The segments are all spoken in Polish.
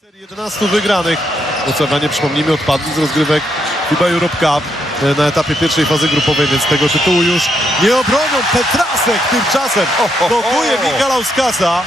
serii 11 wygranych. Wrocławianie, przypomnijmy, odpadli z rozgrywek FIBA Europe Cup e, na etapie pierwszej fazy grupowej, więc tego tytułu już nie obronią. Petrasek tymczasem blokuje Mika Lauskasa.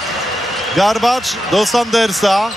Garbacz do Sandersa.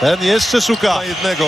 Ten jeszcze szuka. na jednego.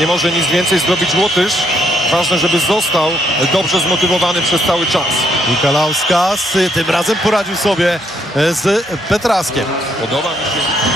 Nie może nic więcej zrobić Łotysz. Ważne, żeby został dobrze zmotywowany przez cały czas. Mika Lauskas y, tym razem poradził sobie e, z Petraskiem. Podoba mi się.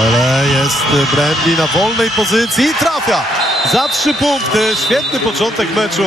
Ale jest Brandy na wolnej pozycji i trafia za trzy punkty. Świetny początek meczu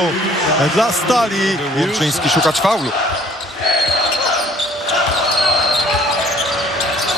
dla Stali. Łączyński szukać faulu.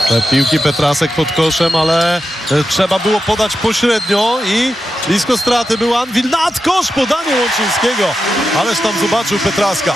Te piłki Petrasek pod koszem, ale e, trzeba było podać pośrednio i blisko straty był Anwil. Nad kosz podanie Łączyńskiego. Ależ tam zobaczył Petraska.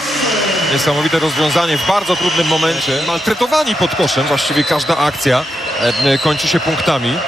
Niesamowite rozwiązanie w bardzo trudnym momencie. Maltretowani pod koszem. Właściwie każda akcja kończy się punktami.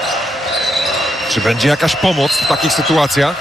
Czy będzie jakaś pomoc w takich sytuacjach?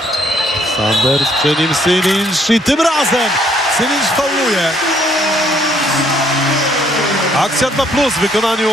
Sanders przy nim Sylinch i tym razem Sylinch fauluje. Akcja 2 plus w wykonaniu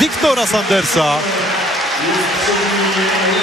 Wiktora Sandersa.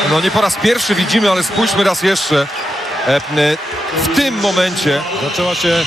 No nie po raz pierwszy widzimy, ale spójrzmy raz jeszcze. E, W tym momencie Zaczęła się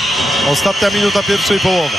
ostatnia minuta pierwszej połowy.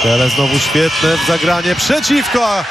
Sztele znowu świetne w zagranie przeciwko e,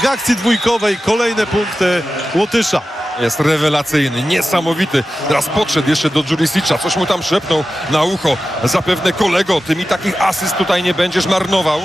w akcji dwójkowej kolejne punkty Łotysza. jest rewelacyjny, niesamowity. Teraz podszedł jeszcze do Jurisicza, coś mu tam szepnął na ucho. Zapewne kolego, ty mi takich asyst tutaj nie będziesz marnował.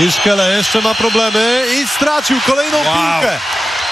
I Szkele jeszcze ma problemy i stracił kolejną Wow. piłkę.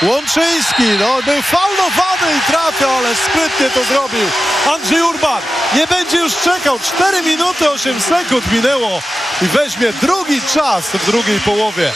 Łączyński, no był faulowany i trafia, ale sprytnie to zrobił. Andrzej Urban nie będzie już czekał. 4 minuty 8 sekund minęło i weźmie drugi czas w drugiej połowie.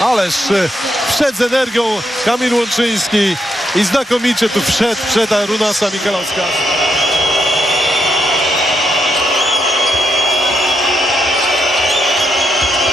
Ależ e, wszedł z energią Kamil Łączyński i znakomicie tu wszedł przed Runasa Mikalowska.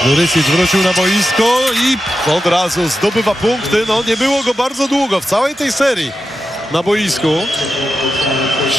Jurysic wrócił na boisko i od razu zdobywa punkty. No nie było go bardzo długo w całej tej serii na boisku.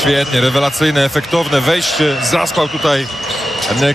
Świetnie, rewelacyjne, efektowne wejście. Zaspał tutaj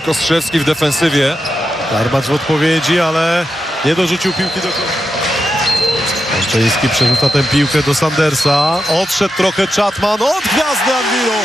Kostrzewski w defensywie. Garbacz w odpowiedzi, ale nie dorzucił piłki do końca. Łączyński przerzuca tę piłkę do Sandersa. Odszedł trochę Chatman od gwiazdy Anwilu.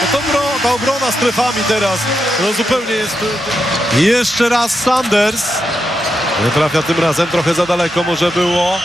No to bro, ta obrona strefami teraz no zupełnie jest... I jeszcze raz Sanders. Nie trafia tym razem, trochę za daleko może było.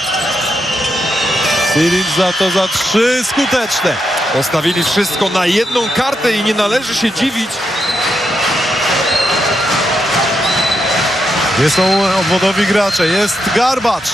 Silic za to za trzy skuteczne. Postawili wszystko na jedną kartę i nie należy się dziwić. Gdzie są obwodowi gracze? Jest Garbacz.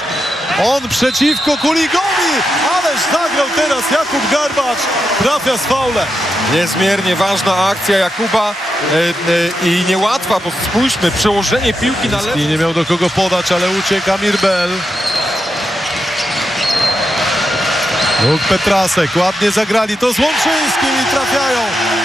On przeciwko Kuligowi. Ależ zagrał teraz Jakub Garbacz. Trafia z faulem. Niezmiernie ważna akcja Jakuba e, e, i niełatwa, bo spójrzmy, przełożenie piłki na lewo. Nie miał do kogo podać, ale ucieka Mirbel. Łuk Petrasek, ładnie zagrali to z Łączyńskim i trafiają.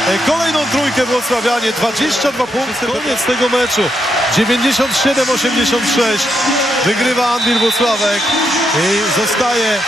E, kolejną trójkę Włocławianie, 22 punkty, koniec tego meczu, 97-86, wygrywa Anwil Włocławek i zostaje e,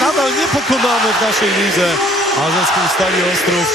nadal niepokonany w naszej lidze, a zespół Stali Ostrów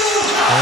e,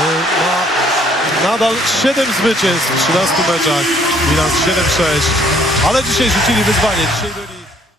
ma nadal 7 zwycięstw w 13 meczach, bilans 7-6, ale dzisiaj rzucili wyzwanie. Dzisiaj...